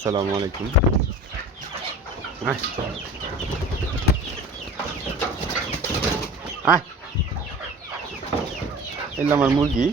আসসালামু আলাইকুম। এলো আমার মুরগি।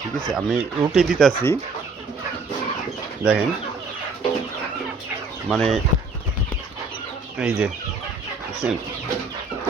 ঠিক আছে, আমি রুটি দিতেছি। দেখেন। মানে এই যে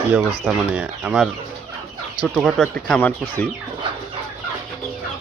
কি অবস্থা মানে আমার ছোটোখাটো একটা খামার করছি।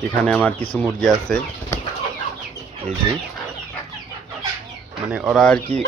এখানে আমার কিছু মুরগি আছে। এই যে। মানে ওরা আর কি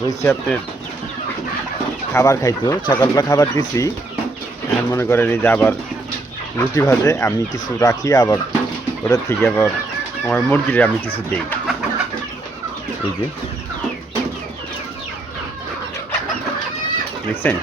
রয়েছে আপনার খাবার খাইতো, সকালবেলা খাবার দিছি। এখন মনে করেন এই যে আবার রুটি ভাজে, আমি কিছু রাখি, আবার ওটার থেকে আবার আমার মুরগির আমি কিছু দিই। এই যে। দেখছেন?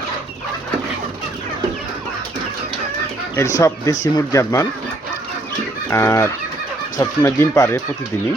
এর সব দেশি মুরগি আপনার আর সবসময় ডিম পারে প্রতিদিনই।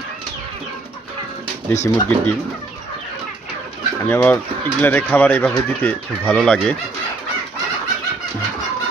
দেশি মুরগির ডিম। আমি আবার এগুলারে খাবার এইভাবে দিতে খুব ভালো লাগে।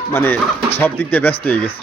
মানে সব দিক দিয়ে ব্যস্ত হয়ে গেছে।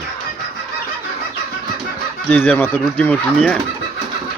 যে যার মতো রুটি মুটি নিয়ে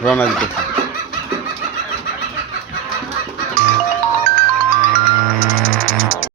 রওনা দিতেছে